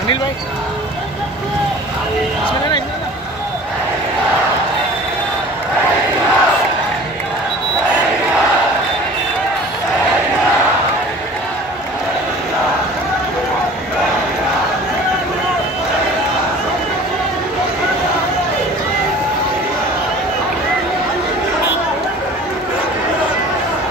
अनिल भाई।